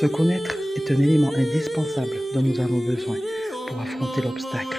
Se connaître est un élément indispensable dont nous avons besoin pour affronter l'obstacle.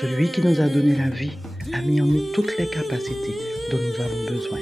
Celui qui nous a donné la vie a mis en nous toutes les capacités dont nous avons besoin.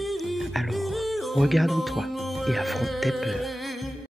Alors, regarde en toi et affronte tes peurs.